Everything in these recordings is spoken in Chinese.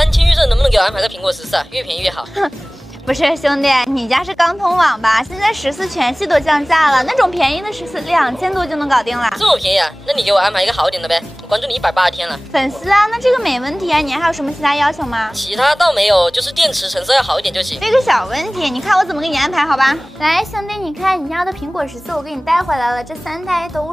三千预算能不能给我安排个苹果十四啊？越便宜越好。不是兄弟，你家是刚通网吧？现在十四全系都降价了，那种便宜的十四两千多就能搞定了。这么便宜啊？那你给我安排一个好点的呗。我关注你一百八十天了。粉丝啊，那这个没问题啊。你还有什么其他要求吗？其他倒没有，就是电池成色要好一点就行。这个小问题，你看我怎么给你安排好吧？来，兄弟，你看你要的苹果十四，我给你带回来了。这三台都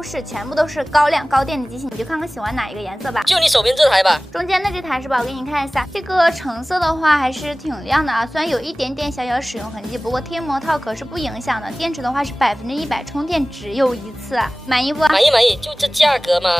是，全部都是高亮高电的机型，你就看看喜欢哪一个颜色吧。就你手边这台吧。中间的这台是吧？我给你看一下，这个橙色的话还是挺亮的啊，虽然有一点点小小使用痕迹。不过贴膜套壳是不影响的，电池的话是百分之一百充电，只有一次，满意不？满意满意，就这价格嘛。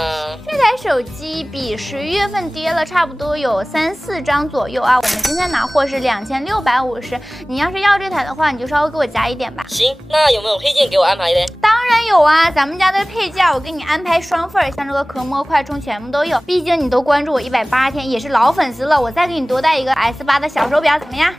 这台手机比十一月份跌了差不多有三四张左右啊。我们今天拿货是两千六百五十，你要是要这台的话，你就稍微给我加一点吧。行，那有没有配件给我安排的？当然有啊，咱们家的配件我给你安排双份，像这个壳膜、快充全部都有。毕竟你都关注我一百八十天，也是老粉丝了，我再给你多带一个 S 八的小手表，怎么样？